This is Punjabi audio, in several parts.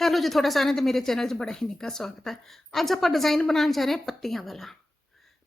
ਹੈਲੋ ਜੀ, ਤੁਹਾਡਾ ਸਾਰਿਆਂ ਦਾ ਮੇਰੇ ਚੈਨਲ 'ਚ ਬੜਾ ਹੀ ਨਿੱਘਾ ਸਵਾਗਤ ਹੈ। ਅੱਜ ਆਪਾਂ ਡਿਜ਼ਾਈਨ ਬਣਾਉਣ ਜਾ ਰਹੇ ਹਾਂ ਪੱਤੀਆਂ ਵਾਲਾ।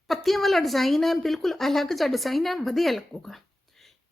ਪੱਤੀਆਂ ਵਾਲਾ ਡਿਜ਼ਾਈਨ ਹੈ, ਬਿਲਕੁਲ ਅਲੱਗ ਜਿਹਾ ਡਿਜ਼ਾਈਨ ਹੈ, ਵਧੀਆ ਲੱਗੂਗਾ।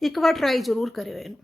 ਇੱਕ ਵਾਰ ਟਰਾਈ ਜ਼ਰੂਰ ਕਰਿਓ ਇਹਨੂੰ।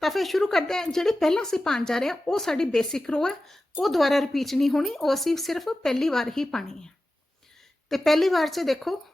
ਤਾਂ ਫਿਰ ਸ਼ੁਰੂ ਕਰਦੇ ਹਾਂ, ਜਿਹੜੀ ਪਹਿਲਾਂ ਅਸੀਂ ਪਾਉਣ ਜਾ ਰਹੇ ਹਾਂ, ਉਹ ਸਾਡੀ ਬੇਸਿਕ ਰੋ ਹੈ। ਉਹ ਦੁਬਾਰਾ ਰਿਪੀਟ ਨਹੀਂ ਹੋਣੀ, ਉਹ ਅਸੀਂ ਸਿਰਫ ਪਹਿਲੀ ਵਾਰ ਹੀ ਪਾਣੀ ਹੈ। ਤੇ ਪਹਿਲੀ ਵਾਰ 'ਚ ਦੇਖੋ।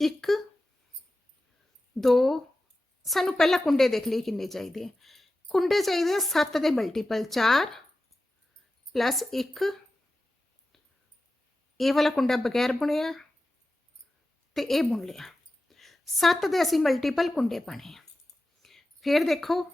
ਇੱਕ, ਦੋ, ਸਾਨੂੰ ਪਹਿਲਾਂ ਕੁੰਡੇ ਦੇਖ ਲਈ ਕਿੰਨੇ ਚਾਹੀਦੇ ਆ। ਕੁੰਡੇ ਚਾਹੀਦੇ ਆ 7 ਦੇ ਮਲਟੀਪਲ 4 ਪਲੱਸ 1 ਇਹ ਵਾਲਾ ਕੁੰਡਾ ਬਗੈਰ ਬੁਣਿਆ ਤੇ ਇਹ ਬੁਣ ਲਿਆ। 7 ਦੇ ਅਸੀਂ ਮਲਟੀਪਲ ਕੁੰਡੇ ਪਾਣੇ ਆ। ਫਿਰ ਦੇਖੋ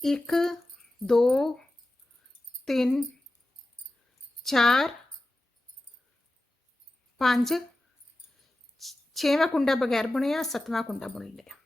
1 2 3 4 5 ਛੇਵਾਂ ਕੁੰਡਾ ਬਗੈਰ ਬੁਣਿਆ, ਸੱਤਵਾਂ ਕੁੰਡਾ ਬੁਣ ਲਿਆ।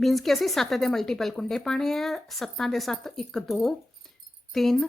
ਮੀਨਸ ਕਿ ਅਸੀਂ 7 ਦੇ ਮਲਟੀਪਲ ਕੁੰਡੇ ਪਾਣੇ ਆ 7 ਦੇ 7 1 2 3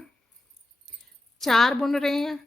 4 ਬੁਣ ਰਹੇ ਆ,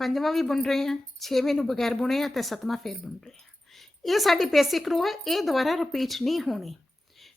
ਪੰਜਵਾਂ ਵੀ ਬੁਣ ਰਹੇ ਆ, ਛੇਵੇਂ ਨੂੰ ਬਗੈਰ ਬੁਣੇ ਆ ਤੇ ਸੱਤਵਾਂ ਫੇਰ ਬੁਣ ਰਹੇ ਆ। ਇਹ ਸਾਡੀ ਬੇਸਿਕ ਰੋ ਹੈ, ਇਹ ਦੁਬਾਰਾ ਰਿਪੀਟ ਨਹੀਂ ਹੋਣੀ।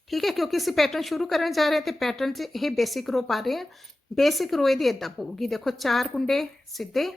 ਠੀਕ ਹੈ, ਕਿਉਂਕਿ ਅਸੀਂ ਪੈਟਰਨ ਸ਼ੁਰੂ ਕਰਨ ਜਾ ਰਹੇ ਹਾਂ ਤੇ ਪੈਟਰਨ 'ਚ ਇਹ ਬੇਸਿਕ ਰੋ ਪਾ ਰਹੇ ਆ। ਬੇਸਿਕ ਰੋ ਇਹਦੀ ਇਦਾਂ ਪਊਗੀ, ਦੇਖੋ, ਚਾਰ ਕੁੰਡੇ ਸਿੱਧੇ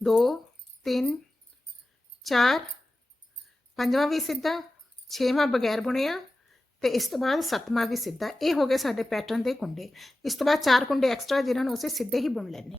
2 3 4 ਪੰਜਵਾਂ ਵੀ ਸਿੱਧਾ ਛੇਵਾਂ ਬਗੈਰ ਬੁਣਿਆ ਤੇ ਇਸ ਤੋਂ ਬਾਅਦ ਸੱਤਵਾਂ ਵੀ ਸਿੱਧਾ। ਇਹ ਹੋ ਗਏ ਸਾਡੇ ਪੈਟਰਨ ਦੇ ਕੁੰਡੇ। ਇਸ ਤੋਂ ਬਾਅਦ ਚਾਰ ਕੁੰਡੇ ਐਕਸਟਰਾ ਜਿਨ੍ਹਾਂ ਨੂੰ ਅਸੀਂ ਸਿੱਧੇ ਹੀ ਬੁਣ ਲੈਣੇ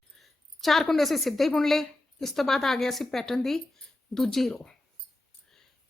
ਚਾਰ ਕੁੰਡੇ ਅਸੀਂ ਸਿੱਧੇ ਹੀ ਬੁਣ ਲਏ। ਇਸ ਤੋਂ ਬਾਅਦ ਆ ਗਿਆ ਸੀ ਪੈਟਰਨ ਦੀ ਦੂਜੀ ਰੋ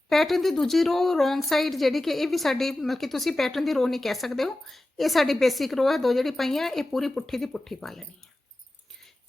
ਪੈਟਰਨ ਦੀ ਦੂਜੀ ਰੋ ਰੋਂਗ ਸਾਈਡ ਜਿਹੜੀ ਕਿ ਇਹ ਵੀ ਸਾਡੀ ਮਤਲਬ ਕਿ ਤੁਸੀਂ ਪੈਟਰਨ ਦੀ ਰੋ ਨਹੀਂ ਕਹਿ ਸਕਦੇ ਹੋ। ਇਹ ਸਾਡੀ ਬੇਸਿਕ ਰੋ ਹੈ। ਦੋ ਜਿਹੜੀ ਪਈਆਂ, ਇਹ ਪੂਰੀ ਪੁੱਠੀ ਦੀ ਪੁੱਠੀ ਪਾ ਲੈਣੀ ਹੈ।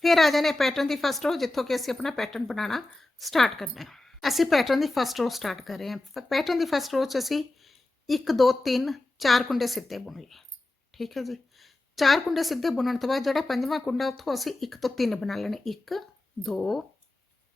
ਫਿਰ ਆ ਜਾਣਾ ਪੈਟਰਨ ਦੀ ਫਸਟ ਰੋ ਜਿੱਥੋਂ ਕਿ ਅਸੀਂ ਆਪਣਾ ਪੈਟਰਨ ਬਣਾਉਣਾ ਸਟਾਰਟ ਕਰਨਾ ਹੈ। ਅਸੀਂ ਪੈਟਰਨ ਦੀ ਫਸਟ ਰੋ ਸਟਾਰਟ ਕਰ ਰਹੇ ਹਾਂ। ਪੈਟਰਨ ਦੀ ਫਸਟ ਰੋ 'ਚ ਅਸੀਂ 1 2 3 4 ਕੁੰਡੇ ਸਿੱਧੇ ਬੁਣ ਲਏ। ਠੀਕ ਹੈ ਜੀ? ਚਾਰ ਕੁੰਡੇ ਸਿੱਧੇ ਬੁਣਨ ਤੋਂ ਬਾਅਦ ਜਿਹੜਾ ਪੰਜਵਾਂ ਕੁੰਡਾ, ਉੱਥੋਂ ਅਸੀਂ 1 ਤੋਂ 3 ਬਣਾ ਲੈਣੇ। 1 2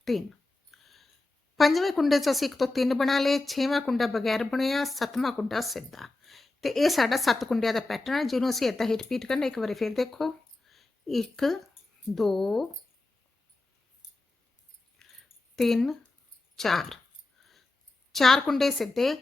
3 ਪੰਜਵੇਂ ਕੁੰਡੇ 'ਚ ਅਸੀਂ 1 ਤੋਂ 3 ਬਣਾ ਲਏ। ਛੇਵਾਂ ਕੁੰਡਾ ਬਗੈਰ ਬਣਿਆ, ਸੱਤਵਾਂ ਕੁੰਡਾ ਸਿੱਧਾ। ਤੇ ਇਹ ਸਾਡਾ ਸੱਤ ਕੁੰਡਿਆਂ ਦਾ ਪੈਟਰਨ ਹੈ, ਜਿਹਨੂੰ ਅਸੀਂ ਇਦਾਂ ਹੀ ਰਿਪੀਟ ਕਰਨਾ, ਇੱਕ ਵਾਰੀ ਫਿਰ ਦੇਖੋ। 1 2 3 4 ਚਾਰ ਕੁੰਡੇ ਸਿੱਧੇ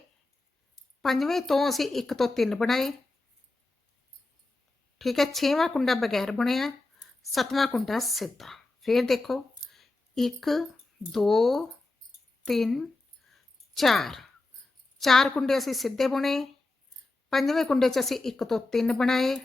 ਪੰਜਵੇਂ ਤੋਂ ਅਸੀਂ 1 ਤੋਂ 3 ਬਣਾਏ ਠੀਕ ਹੈ ਛੇਵਾਂ ਕੁੰਡਾ ਬਗੈਰ ਬੁਣਿਆ ਸੱਤਵਾਂ ਕੁੰਡਾ ਸਿੱਧਾ ਫਿਰ ਦੇਖੋ 1 2 3 4 ਚਾਰ ਕੁੰਡੇ ਅਸੀਂ ਸਿੱਧੇ ਬੁਣੇ ਪੰਜਵੇਂ ਕੁੰਡੇ 'ਚ ਅਸੀਂ 1 ਤੋਂ 3 ਬਣਾਏ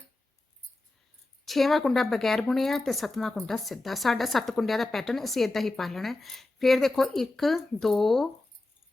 ਛੇਵਾਂ ਕੁੰਡਾ ਬਗੈਰ ਬੁਣਿਆ ਤੇ ਸੱਤਵਾਂ ਕੁੰਡਾ ਸਿੱਧਾ। ਸਾਡਾ ਸੱਤ ਕੁੰਡਿਆਂ ਦਾ ਪੈਟਰਨ ਅਸੀਂ ਇਦਾਂ ਹੀ ਪਾ ਲੈਣਾ ਫਿਰ ਦੇਖੋ 1 2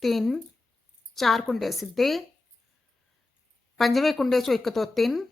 3 ਚਾਰ ਕੁੰਡੇ ਸਿੱਧੇ। ਪੰਜਵੇਂ ਕੁੰਡੇ 'ਚੋਂ 1 ਤੋਂ 3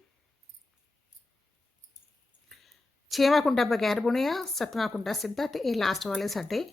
ਛੇਵਾਂ ਕੁੰਡਾ ਬਗੈਰ ਬੁਣਿਆ, ਸੱਤਵਾਂ ਕੁੰਡਾ ਸਿੱਧਾ ਤੇ ਇਹ ਲਾਸਟ ਵਾਲੇ ਸਾਡੇ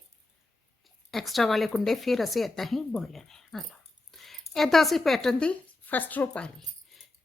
ਐਕਸਟਰਾ ਵਾਲੇ ਕੁੰਡੇ ਫਿਰ ਅਸੀਂ ਇਦਾਂ ਹੀ ਬੁਣ ਲੈਣੇ। ਆ ਲਓ। ਇਦਾਂ ਅਸੀਂ ਪੈਟਰਨ ਦੀ ਫਸਟ ਰੋ ਪਾ ਲਈ।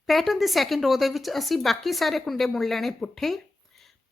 ਪੈਟਰਨ ਦੀ ਸੈਕਿੰਡ ਰੋ ਦੇ ਵਿੱਚ ਅਸੀਂ ਬਾਕੀ ਸਾਰੇ ਕੁੰਡੇ ਮੁੜ ਲੈਣੇ ਪੁੱਠੇ,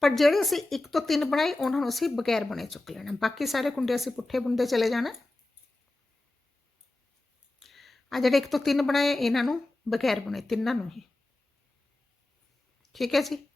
ਪਰ ਜਿਹੜੇ ਅਸੀਂ 1 ਤੋਂ 3 ਬਣਾਏ, ਉਹਨਾਂ ਨੂੰ ਅਸੀਂ ਬਗੈਰ ਬੁਣੇ ਚੁੱਕ ਲੈਣਾ। ਬਾਕੀ ਸਾਰੇ ਕੁੰਡੇ ਅਸੀਂ ਪੁੱਠੇ ਬੁਣਦੇ ਚਲੇ ਜਾਣਾ। ਆ ਜਿਹੜੇ 1 ਤੋਂ 3 ਬਣਾਏ, ਇਹਨਾਂ ਨੂੰ ਬਗੈਰ ਬੁਣੇ, ਤਿੰਨਾਂ ਨੂੰ ਹੀ। ਠੀਕ ਹੈ ਜੀ?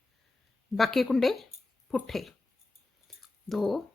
ਬਾਕੀ ਕੁੰਡੇ ਪੁੱਠੇ। 2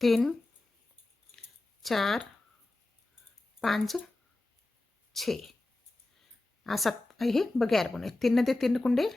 3 4 5 6 ਆ ਸੱਤ, ਇਹ ਬਗੈਰ ਬੁਣੇ, ਤਿੰਨ ਦੇ ਤਿੰਨ ਕੁੰਡੇ,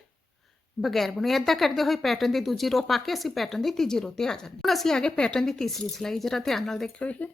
ਬਗੈਰ ਬੁਣੇ ਇਦਾਂ ਕਰਦੇ ਹੋਏ ਪੈਟਰਨ ਦੀ ਦੂਜੀ ਰੋ ਪਾ ਕੇ ਅਸੀਂ ਪੈਟਰਨ ਦੀ ਤੀਜੀ ਰੋ ਤੇ ਆ ਜਾਂਦੇ ਹੁਣ ਅਸੀਂ ਆ ਗਏ ਪੈਟਰਨ ਦੀ ਤੀਸਰੀ ਸਿਲਾਈ ਜਰਾ ਧਿਆਨ ਨਾਲ ਦੇਖਿਓ ਇਹ।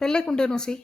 ਪਹਿਲੇ ਕੁੰਡੇ ਨੂੰ ਅਸੀਂ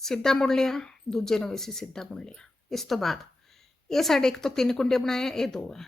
ਸਿੱਧਾ ਬੁਣ ਲਿਆ, ਦੂਜੇ ਨੂੰ ਵੀ ਅਸੀਂ ਸਿੱਧਾ ਬੁਣ ਲਿਆ। ਇਸ ਤੋਂ ਬਾਅਦ ਇਹ ਸਾਡੇ ਇੱਕ ਤੋਂ ਤਿੰਨ ਕੁੰਡੇ ਬਣਾਏ ਆ, ਇਹ ਦੋ ਹੈ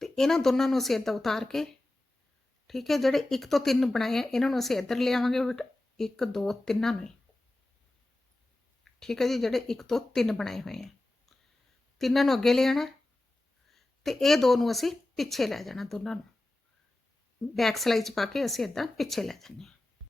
ਤੇ ਇਹਨਾਂ ਦੋਨਾਂ ਨੂੰ ਅਸੀਂ ਇੱਦਾਂ ਉਤਾਰ ਕੇ, ਠੀਕ ਹੈ, ਜਿਹੜੇ ਇੱਕ ਤੋਂ ਤਿੰਨ ਬਣਾਏ ਆ, ਇਹਨਾਂ ਨੂੰ ਅਸੀਂ ਇੱਧਰ ਲਿਆਵਾਂਗੇ, ਇੱਕ, ਦੋ ਤਿੰਨਾਂ ਨੂੰ ਠੀਕ ਹੈ ਜੀ, ਜਿਹੜੇ ਇੱਕ ਤੋਂ ਤਿੰਨ ਬਣਾਏ ਹੋਏ ਆ ਤਿੰਨਾਂ ਨੂੰ ਅੱਗੇ ਲੈ ਆਣਾ ਤੇ ਇਹ ਦੋ ਨੂੰ ਅਸੀਂ ਪਿੱਛੇ ਲੈ ਜਾਣਾ ਦੋਨਾਂ ਨੂੰ। ਬੈਕ ਸਲਾਈ ਚ ਪਾ ਕੇ ਅਸੀਂ ਇੱਦਾਂ ਪਿੱਛੇ ਲੈ ਜਾਂਦੇ ਹਾਂ।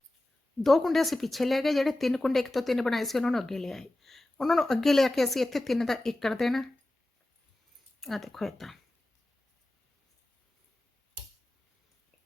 ਦੋ ਕੁੰਡੇ ਅਸੀਂ ਪਿੱਛੇ ਲੈ ਗਏ, ਜਿਹੜੇ ਤਿੰਨ ਕੁੰਡੇ ਇੱਕ ਤੋਂ ਤਿੰਨ ਬਣਾਏ ਸੀ, ਉਹਨਾਂ ਨੂੰ ਅੱਗੇ ਲੈ ਆਏ। ਉਹਨਾਂ ਨੂੰ ਅੱਗੇ ਲਿਆ ਕੇ ਅਸੀਂ ਇੱਥੇ ਤਿੰਨ ਦਾ ਇੱਕ ਕਰ ਦੇਣਾ। ਆ ਦੇਖੋ ਇੱਦਾਂ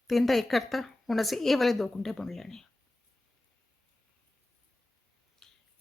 ਤਿੰਨ ਦਾ ਇੱਕ ਕਰਤਾ, ਹੁਣ ਅਸੀਂ ਇਹ ਵਾਲੇ ਦੋ ਕੁੰਡੇ ਬੁਣ ਲੈਣੇ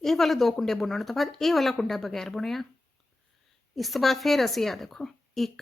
ਇਹ ਵਾਲੇ ਦੋ ਕੁੰਡੇ ਬੁਣਨ ਤੋਂ ਬਾਅਦ ਇਹ ਵਾਲਾ ਕੁੰਡਾ ਬਗੈਰ ਬੁਣਿਆ। ਇਸ ਤੋਂ ਬਾਅਦ ਫਿਰ ਅਸੀਂ ਆ ਦੇਖੋ, ਇੱਕ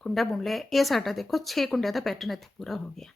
ਕੁੰਡਾ ਬੁਣ ਲਿਆ। ਇਹ ਸਾਡਾ ਦੇਖੋ 6 ਕੁੰਡਿਆਂ ਦਾ ਪੈਟਰਨ ਇੱਥੇ ਪੂਰਾ ਹੋ ਗਿਆ।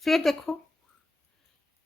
ਫਿਰ ਦੇਖੋ,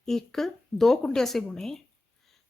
ਇੱਕ, ਦੋ ਕੁੰਡੇ ਅਸੀਂ ਬੁਣੇ।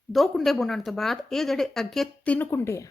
ਦੋ ਕੁੰਡੇ ਬੁਣਨ ਤੋਂ ਬਾਅਦ ਇਹ ਜਿਹੜੇ ਅੱਗੇ ਤਿੰਨ ਕੁੰਡੇ ਆ,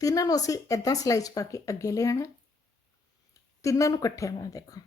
ਤਿੰਨਾਂ ਨੂੰ ਅਸੀਂ ਇਦਾਂ ਸਲਾਈ 'ਚ ਪਾ ਕੇ ਅੱਗੇ ਲੈ ਆਣਾ ਤਿੰਨਾਂ ਨੂੰ ਇਕੱਠਿਆਂ ਨੂੰ ਦੇਖੋ।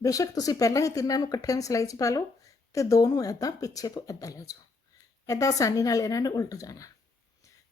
ਬੇਸ਼ੱਕ ਤੁਸੀਂ ਪਹਿਲਾਂ ਹੀ ਤਿੰਨਾਂ ਨੂੰ ਇਕੱਠਿਆਂ ਨੂੰ ਸਲਾਈ 'ਚ ਪਾ ਲਓ ਤੇ ਦੋ ਨੂੰ ਇਦਾਂ ਪਿੱਛੇ ਤੋਂ ਇਦਾਂ ਲੈ ਜਾਓ। ਇਦਾਂ ਆਸਾਨੀ ਨਾਲ ਇਹਨਾਂ ਨੇ ਉਲਟ ਜਾਣਾ।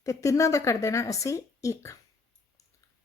ਤੇ ਤਿੰਨਾਂ ਦਾ ਕਰ ਦੇਣਾ ਅਸੀਂ ਇੱਕ।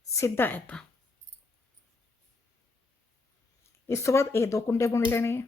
ਸਿੱਧਾ ਇਦਾਂ ਇਸ ਤੋਂ ਬਾਅਦ ਇਹ ਦੋ ਕੁੰਡੇ ਬੁਣ ਲੈਣੇ ਆ।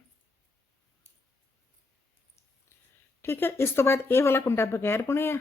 ਠੀਕ ਹੈ, ਇਸ ਤੋਂ ਬਾਅਦ ਇਹ ਵਾਲਾ ਕੁੰਡਾ ਬਗੈਰ ਬੁਣਿਆ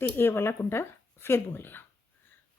ਤੇ ਇਹ ਵਾਲਾ ਕੁੰਡਾ ਫਿਰ ਬੁਣ ਲਿਆ।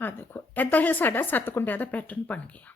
ਆ ਦੇਖੋ ਐਦਾਂ ਹੀ ਸਾਡਾ ਸੱਤ ਕੁੰਡਿਆਂ ਦਾ ਪੈਟਰਨ ਬਣ ਗਿਆ।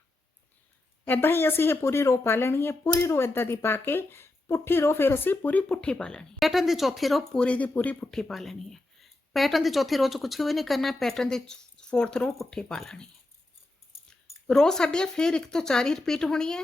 ਐਦਾਂ ਹੀ ਅਸੀਂ ਇਹ ਪੂਰੀ ਰੋ ਪਾ ਲੈਣੀ ਹੈ। ਪੂਰੀ ਰੋ ਐਦਾਂ ਦੀ ਪਾ ਕੇ ਪੁੱਠੀ ਰੋ ਫਿਰ ਅਸੀਂ ਪੂਰੀ ਪੁੱਠੀ ਪਾ ਲੈਣੀ ਪੈਟਰਨ ਦੀ ਚੌਥੀ ਰੋ ਪੂਰੀ ਦੀ ਪੂਰੀ ਪੁੱਠੀ ਪਾ ਲੈਣੀ ਹੈ ਪੈਟਰਨ ਦੀ ਚੌਥੀ ਰੋ ਚ ਕੁਝ ਵੀ ਨਹੀਂ ਕਰਨਾ ਪੈਟਰਨ ਦੀ ਫੋਰਥ ਰੋ ਪੁੱਠੀ ਪਾ ਲੈਣੀ ਹੈ ਰੋ ਸਾਡੀ ਫਿਰ ਇੱਕ ਤੋਂ ਚਾਰ ਹੀ ਰਿਪੀਟ ਹੋਣੀ ਹੈ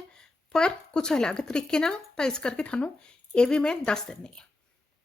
ਪਰ ਕੁਝ ਅਲੱਗ ਤਰੀਕੇ ਨਾਲ ਤਾਂ ਇਸ ਕਰਕੇ ਤੁਹਾਨੂੰ ਇਹ ਵੀ ਮੈਂ ਦੱਸ ਦਿੰਦੀ ਹਾਂ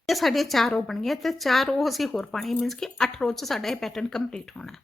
ਇਹ ਸਾਡੇ ਚਾਰ ਰੋ ਬਣ ਗਏ ਤੇ ਚਾਰ ਰੋ ਅਸੀਂ ਹੋਰ ਪਾਣੀ ਮੀਨਸ ਕਿ 8 ਰੋ ਚ ਸਾਡਾ ਇਹ ਪੈਟਰਨ ਕੰਪਲੀਟ ਹੋਣਾ ਹੈ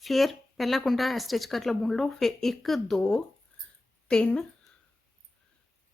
ਫਿਰ ਪਹਿਲਾ ਕੁੰਡਾ ਸਟਿਚ ਕਰ ਲਓ ਬੁਣ ਲਓ ਫਿਰ 1 2 3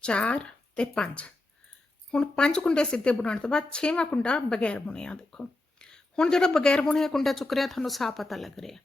4 ਤੇ 5 ਹੁਣ ਪੰਜ ਕੁੰਡੇ ਸਿੱਧੇ ਬੁਣਨ ਤੋਂ ਬਾਅਦ ਛੇਵਾਂ ਕੁੰਡਾ ਬਗੈਰ ਬੁਣਿਆ ਦੇਖੋ। ਹੁਣ ਜਿਹੜਾ ਬਗੈਰ ਬੁਣਿਆ ਕੁੰਡਾ ਚੁੱਕ ਰਿਹਾ, ਤੁਹਾਨੂੰ ਸਾਫ਼ ਪਤਾ ਲੱਗ ਰਿਹਾ।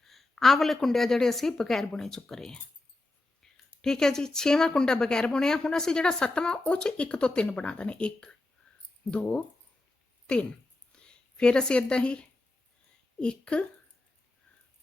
ਆਹ ਵਾਲੇ ਕੁੰਡੇ ਆ ਜਿਹੜੇ ਅਸੀਂ ਬਗੈਰ ਬੁਣੇ ਚੁੱਕ ਰਹੇ ਹਾਂ। ਠੀਕ ਹੈ ਜੀ, ਛੇਵਾਂ ਕੁੰਡਾ ਬਗੈਰ ਬੁਣਿਆ, ਹੁਣ ਅਸੀਂ ਜਿਹੜਾ ਸੱਤਵਾਂ, ਉਹ ਚ ਇੱਕ ਤੋਂ ਤਿੰਨ ਬਣਾ ਦਨੇ 1 2 3 ਫਿਰ ਅਸੀਂ ਇਦਾਂ ਹੀ 1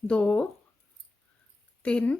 2 3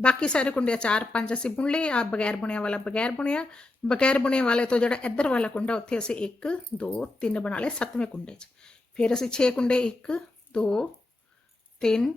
ਬਾਕੀ ਸਾਰੇ ਕੁੰਡੇ ਚਾਰ ਪੰਜ ਅਸੀਂ ਬੁਣ ਲਏ ਆ ਬਗੈਰ ਬੁਣਿਆ ਵਾਲਾ ਬਗੈਰ ਬੁਣਿਆ। ਬਗੈਰ ਬੁਣੇ ਵਾਲੇ ਤੋਂ ਜਿਹੜਾ ਇੱਧਰ ਵਾਲਾ ਕੁੰਡਾ, ਉੱਥੇ ਅਸੀਂ 1 2 3 ਬਣਾ ਲਏ ਸੱਤਵੇਂ ਕੁੰਡੇ 'ਚ। ਫਿਰ ਅਸੀਂ 6 ਕੁੰਡੇ 1 2 3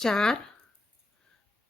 4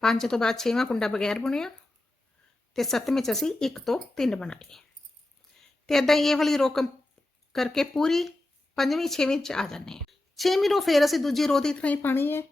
ਪੰਜ ਤੋਂ ਬਾਅਦ ਛੇਵਾਂ ਕੁੰਡਾ ਬਗੈਰ ਬੁਣਿਆ ਤੇ ਸੱਤਵੇਂ 'ਚ ਅਸੀਂ 1 ਤੋਂ 3 ਬਣਾਏ ਤੇ ਇਦਾਂ ਇਹ ਵਾਲੀ ਰੋਕਮ ਕਰਕੇ ਪੂਰੀ ਪੰਜਵੀਂ, ਛੇਵੀਂ 'ਚ ਆ ਜਾਂਦੇ ਹਾਂ। ਛੇਵੀਂ ਰੋ ਫਿਰ ਅਸੀਂ ਦੂਜੀ ਰੋ ਦੀ ਤਰ੍ਹਾਂ ਹੀ ਪਾਣੀ ਹੈ।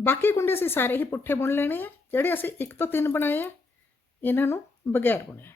ਬਾਕੀ ਕੁੰਡੇ ਅਸੀਂ ਸਾਰੇ ਹੀ ਪੁੱਠੇ ਬੁਣ ਲੈਣੇ ਆ, ਜਿਹੜੇ ਅਸੀਂ 1 ਤੋਂ 3 ਬਣਾਏ ਆ, ਇਹਨਾਂ ਨੂੰ ਬਗੈਰ ਬੁਣਿਆ।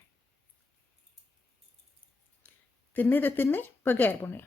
ਤਿੰਨੇ ਦੇ ਤਿੰਨੇ ਬਗੈਰ ਬੁਣਿਆ।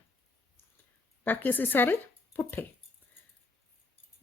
ਬਾਕੀ ਅਸੀਂ ਸਾਰੇ ਪੁੱਠੇ।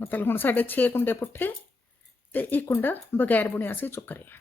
ਮਤਲਬ ਹੁਣ ਸਾਡੇ 6 ਕੁੰਡੇ ਪੁੱਠੇ ਤੇ ਇੱਕ ਕੁੰਡਾ ਬਗੈਰ ਬੁਣਿਆ ਸੀ ਚੁੱਕ ਰਹੇ ਆ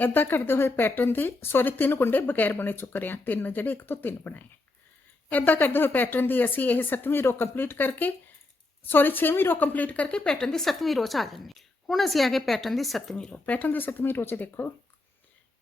ਐਦਾਂ ਕਰਦੇ ਹੋਏ ਪੈਟਰਨ ਦੀ ਸੌਰੀ ਤਿੰਨ ਕੁੰਡੇ ਬਗੈਰ ਬੁਣੇ ਚੁੱਕ ਰਹੇ ਆ ਤਿੰਨ ਜਿਹੜੇ ਇੱਕ ਤੋਂ ਤਿੰਨ ਬਣਾਏ। ਐਦਾਂ ਕਰਦੇ ਹੋਏ ਪੈਟਰਨ ਦੀ ਅਸੀਂ ਇਹ ਸੱਤਵੀਂ ਰੋ ਕੰਪਲੀਟ ਕਰਕੇ ਸੌਰੀ, ਛੇਵੀਂ ਰੋ ਕੰਪਲੀਟ ਕਰਕੇ ਪੈਟਰਨ ਦੀ ਸੱਤਵੀਂ ਰੋ 'ਚ ਆ ਜਾਂਦੇ ਹੁਣ ਅਸੀਂ ਆ ਗਏ ਪੈਟਰਨ ਦੀ ਸੱਤਵੀਂ ਰੋ ਪੈਟਰਨ ਦੀ ਸੱਤਵੀਂ ਰੋ 'ਚ ਦੇਖੋ।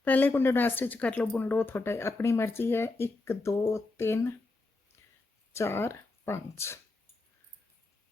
ਪਹਿਲੇ ਕੁੰਡੇ ਨੂੰ ਸਟਿਚ ਕਰ ਲਓ ਬੁਣ ਲਓ, ਤੁਹਾਡਾ ਆਪਣੀ ਮਰਜ਼ੀ ਹੈ। 1 2 3 4 5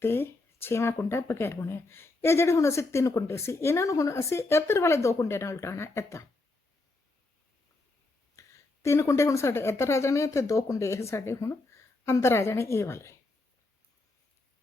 ਤੇ ਛੇਵਾਂ ਕੁੰਡਾ ਬਗੈਰ ਬੁਣਿਆ। ਇਹ ਜਿਹੜੇ ਹੁਣ ਅਸੀਂ ਤਿੰਨ ਕੁੰਡੇ ਸੀ, ਇਹਨਾਂ ਨੂੰ ਹੁਣ ਅਸੀਂ ਇੱਧਰ ਵਾਲੇ ਦੋ ਕੁੰਡੇ ਨਾਲ ਉਲਟਾਣਾ ਇੱਦਾਂ। ਤਿੰਨ ਕੁੰਡੇ ਹੁਣ ਸਾਡੇ ਇੱਧਰ ਆ ਜਾਣੇ ਤੇ ਦੋ ਕੁੰਡੇ ਇਹ ਸਾਡੇ ਹੁਣ ਅੰਦਰ ਆ ਜਾਣੇ ਇਹ ਵਾਲੇ।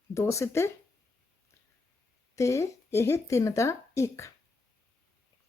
ਦੋ ਸਿੱਧੇ ਤੇ ਇਹ ਤਿੰਨ ਦਾ ਇੱਕ।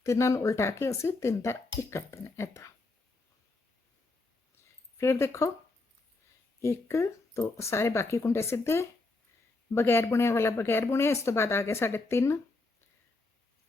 ਤਿੰਨਾਂ ਨੂੰ ਉਲਟਾ ਕੇ ਅਸੀਂ ਤਿੰਨ ਦਾ ਇੱਕ ਕਰ ਦੇਣਾ ਇੱਦਾਂ ਫਿਰ ਦੇਖੋ, ਇੱਕ, ਦੋ, ਸਾਰੇ ਬਾਕੀ ਕੁੰਡੇ ਸਿੱਧੇ। ਬਗੈਰ ਬੁਣਿਆ ਵਾਲਾ ਬਗੈਰ ਬੁਣਿਆ, ਇਸ ਤੋਂ ਬਾਅਦ ਆ ਗਏ ਸਾਡੇ 3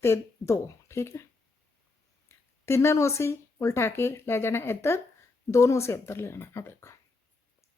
ਤੇ 2 ਠੀਕ ਹੈ। ਤਿੰਨਾਂ ਨੂੰ ਅਸੀਂ ਉਲਟਾ ਕੇ ਲੈ ਜਾਣਾ ਇੱਧਰ, ਦੋ ਨੂੰ ਅਸੀਂ ਇੱਧਰ ਲੈ ਜਾਣਾ ਆ ਦੇਖੋ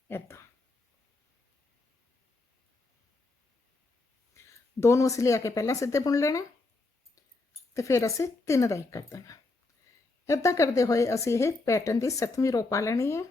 ਇੱਦਾਂ ਦੋ ਨੂੰ ਅਸੀਂ ਲਿਆ ਕੇ ਪਹਿਲਾਂ ਸਿੱਧੇ ਬੁਣ ਲੈਣਾ ਤੇ ਫਿਰ ਅਸੀਂ ਤਿੰਨ ਦਾ ਇੱਕ ਕਰ ਦੇਣਾ ਇੱਦਾਂ ਕਰਦੇ ਹੋਏ ਅਸੀਂ ਇਹ ਪੈਟਰਨ ਦੀ ਸੱਤਵੀਂ ਰੋ ਪਾ ਲੈਣੀ ਹੈ।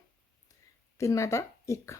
ਤਿੰਨਾਂ ਦਾ ਇੱਕ।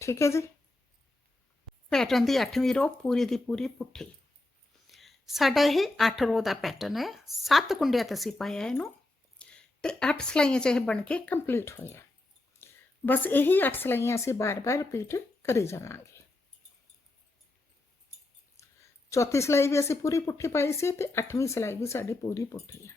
ਠੀਕ ਹੈ ਜੀ? ਪੈਟਰਨ ਦੀ 8ਵੀਂ ਰੋ ਪੂਰੀ ਦੀ ਪੂਰੀ ਪੁੱਠੀ। ਸਾਡਾ ਇਹ 8 ਰੋ ਦਾ ਪੈਟਰਨ ਹੈ। 7 ਕੁੰਡਿਆਂ ਤੇ ਅਸੀਂ ਪਾਇਆ ਇਹਨੂੰ ਤੇ 8 ਸਲਾਈਆਂ ਚ ਇਹ ਬਣ ਕੇ ਕੰਪਲੀਟ ਹੋਇਆ। ਬਸ ਇਹੀ 8 ਸਲਾਈਆਂ ਅਸੀਂ ਬਾਰ-ਬਾਰ ਰਿਪੀਟ ਕਰੀ ਜਾਵਾਂਗੇ। ਚੌਥੀ ਸਲਾਈ ਵੀ ਅਸੀਂ ਪੂਰੀ ਪੁੱਠੀ ਪਾਈ ਸੀ ਤੇ ਅੱਠਵੀਂ ਸਲਾਈ ਵੀ ਸਾਡੀ ਪੂਰੀ ਪੁੱਠੀ ਹੈ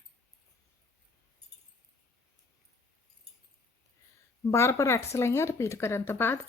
ਬਾਰ-ਬਾਰ 8 ਸਲਾਈਆਂ ਰਿਪੀਟ ਕਰਨ ਤੋਂ ਬਾਅਦ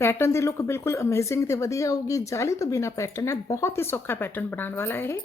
ਪੈਟਰਨ ਦੀ ਲੁੱਕ ਬਿਲਕੁਲ ਅਮੇਜ਼ਿੰਗ ਤੇ ਵਧੀਆ ਹੋਊਗੀ ਜਾਲੀ ਤੋਂ ਬਿਨਾ ਪੈਟਰਨ ਹੈ, ਬਹੁਤ ਹੀ ਸੌਖਾ ਪੈਟਰਨ ਬਣਾਉਣ ਵਾਲਾ ਇਹ।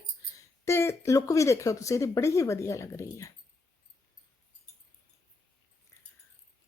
ਤੇ ਲੁੱਕ ਵੀ ਦੇਖਿਓ ਤੁਸੀਂ, ਇਹਦੀ ਬੜੀ ਹੀ ਵਧੀਆ ਲੱਗ ਰਹੀ ਹੈ।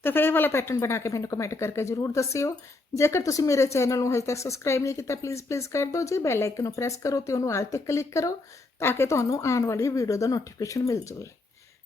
ਤਾਂ ਫਿਰ ਇਹ ਵਾਲਾ ਪੈਟਰਨ ਬਣਾ ਕੇ ਮੈਨੂੰ ਕਮੈਂਟ ਕਰਕੇ ਜਰੂਰ ਦੱਸਿਓ। ਜੇਕਰ ਤੁਸੀਂ ਮੇਰੇ ਚੈਨਲ ਨੂੰ ਹਜੇ ਤੱਕ ਸਬਸਕ੍ਰਾਈਬ ਨਹੀਂ ਕੀਤਾ ਪਲੀਜ਼ ਪਲੀਜ਼ ਕਰ ਦਿਓ ਜੀ। ਬੈਲ ਆਈਕਨ ਨੂੰ ਪ੍ਰੈਸ ਕਰੋ ਤੇ ਉਹਨੂੰ ਆਲ ਤੇ ਕਲਿੱਕ ਕਰੋ ਤਾਂ ਕਿ ਤੁਹਾਨੂੰ ਆਉਣ ਵਾਲੀ ਵੀਡੀਓ ਦਾ ਨੋਟੀਫਿਕੇਸ਼ਨ ਮਿਲ ਜਾਵੇ।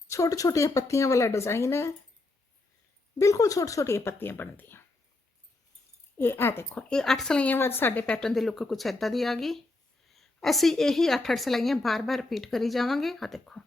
ਛੋਟੇ ਛੋਟੀਆਂ ਪੱਤੀਆਂ ਵਾਲਾ ਡਿਜ਼ਾਈਨ ਹੈ। ਬਿਲਕੁਲ ਛੋਟੇ ਛੋਟੀਆਂ ਪੱਤੀਆਂ ਬਣਦੀਆਂ। ਇਹ ਆ ਦੇਖੋ, ਇਹ 8 ਸਲਾਈਆਂ ਬਾਅਦ ਸਾਡੇ ਪੈਟਰਨ ਦੀ ਲੁੱਕ ਕੁਛ ਐਦਾਂ ਦੀ ਆ ਗਈ। ਅਸੀਂ ਇਹੀ 8-8 ਸਲਾਈਆਂ ਬਾਰ-ਬਾਰ ਰਿਪੀਟ ਕਰੀ ਜਾਵਾਂਗੇ। ਆ ਦੇਖੋ।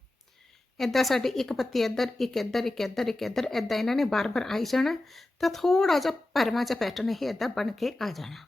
ਇੱਦਾਂ ਸਾਡੀ ਇੱਕ ਪੱਤੀ ਇੱਧਰ, ਇੱਕ ਇੱਧਰ ਇੱਕ ਇੱਧਰ ਇੱਕ ਇੱਧਰ ਇੱਦਾਂ ਇਹਨਾਂ ਨੇ ਬਾਰ-ਬਾਰ ਆਈ ਜਾਣਾ, ਤਾਂ ਥੋੜਾ ਜਿਹਾ ਪਰਮਾ ਜਿਹਾ ਪੈਟਰਨ ਇਹ ਇੱਦਾਂ ਬਣ ਕੇ ਆ ਜਾਣਾ।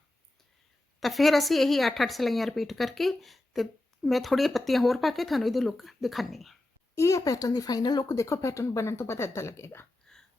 ਤਾਂ ਫਿਰ ਅਸੀਂ ਇਹੀ 8-8 ਸਲਾਈਆਂ ਰਿਪੀਟ ਕਰਕੇ ਤੇ ਮੈਂ ਥੋੜ੍ਹੀਆਂ ਪੱਤੀਆਂ ਹੋਰ ਪਾ ਕੇ ਤੁਹਾਨੂੰ ਇਹਦੀ ਲੁੱਕ ਦਿਖਾਣੀ ਹੈ। ਇਹ ਹੈ ਪੈਟਰਨ ਦੀ ਫਾਈਨਲ ਲੁੱਕ ਦੇਖੋ ਪੈਟਰਨ ਬਣਨ ਤੋਂ ਬਾਅਦ ਇੱਦਾਂ ਲੱਗੇਗਾ।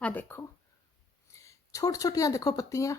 ਆ ਦੇਖੋ ਛੋਟ ਛੋਟੀਆਂ ਦੇਖੋ ਪੱਤੀਆਂ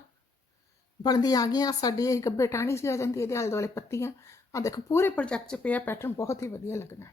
ਬਣਦੀਆਂ ਆ ਗਈਆਂ, ਸਾਡੀ ਇਹ ਗੱਬੇ ਟਾਣੀ ਸੀ ਆ ਜਾਂਦੀ, ਇਹਦੇ ਆਲੇ ਦੁਆਲੇ ਪੱਤੀਆਂ। ਆ ਦੇਖੋ, ਪੂਰੇ ਪ੍ਰੋਜੈਕਟ 'ਚ ਪਿਆ ਪੈਟਰਨ ਬਹੁਤ ਹੀ ਵਧੀਆ ਲੱਗਣਾ।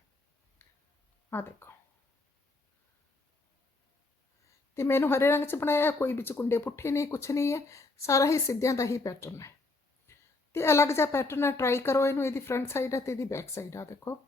ਆ ਦੇਖੋ। ਤੇ ਮੈਨੂੰ ਹਰੇ ਰੰਗ 'ਚ ਬਣਾਇਆ, ਕੋਈ ਵਿੱਚ ਕੁੰਡੇ ਪੁੱਠੇ ਨਹੀਂ, ਕੁਛ ਨਹੀਂ ਹੈ। ਸਾਰਾ ਹੀ ਸਿੱਧਿਆਂ ਦਾ ਹੀ ਪੈਟਰਨ ਹੈ। ਤੇ ਅਲੱਗ ਜਿਹਾ ਪੈਟਰਨ ਆ ਟਰਾਈ ਕਰੋ ਇਹਨੂੰ, ਇਹਦੀ ਫਰੰਟ ਸਾਈਡ ਆ ਤੇ ਇਹਦੀ ਬੈਕ ਸਾਈਡ ਆ ਦੇਖੋ।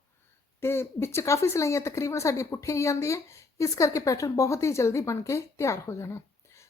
ਤੇ ਵਿੱਚ ਕਾਫੀ ਸਿਲਾਈਆਂ, ਤਕਰੀਬਨ ਸਾਡੀ ਪੁੱਠੀਆਂ ਹੀ ਆਉਂਦੀਆਂ ਇਸ ਕਰਕੇ ਪੈਟਰਨ ਬਹੁਤ ਹੀ ਜਲਦੀ ਬਣ ਕੇ ਤਿਆਰ ਹੋ ਜਾਣਾ।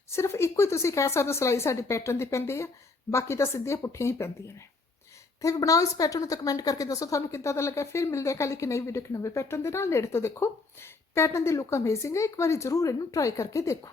ਸਿਰਫ ਇੱਕੋ ਹੀ ਤੁਸੀਂ ਕਹਿ ਸਕਦੇ ਹੋ, ਸਲਾਈ ਸਾਡੀ ਪੈਟਰਨ ਦੀ ਪੈਂਦੀ ਹੈ। ਬਾਕੀ ਤਾਂ ਸਿੱਧੀਆਂ ਪੁੱਠੀਆਂ ਹੀ ਪੈਂਦੀਆਂ ਨੇ। ਤੇ ਵੀ ਬਣਾਓ ਇਸ ਪੈਟਰਨ ਨੂੰ ਤੇ ਕਮੈਂਟ ਕਰਕੇ ਦੱਸੋ ਤੁਹਾਨੂੰ ਕਿੱਦਾਂ ਦਾ ਲੱਗਾ। ਫਿਰ ਮਿਲਦੇ ਹਾਂ ਕੱਲ੍ਹ ਇੱਕ ਨਈ ਵੀਡੀਓ ਇੱਕ ਨਵੇਂ ਪੈਟਰਨ ਦੇ ਨਾਲ। ਨੇੜੇ ਤੋਂ ਦੇਖੋ। ਪੈਟਰਨ ਦੀ ਲੁੱਕ ਅਮੇਜ਼ਿੰਗ ਹੈ। ਇੱਕ ਵਾਰੀ ਜ਼ਰੂਰ ਇਹਨੂੰ ਟਰਾਈ ਕਰਕੇ ਦੇਖੋ।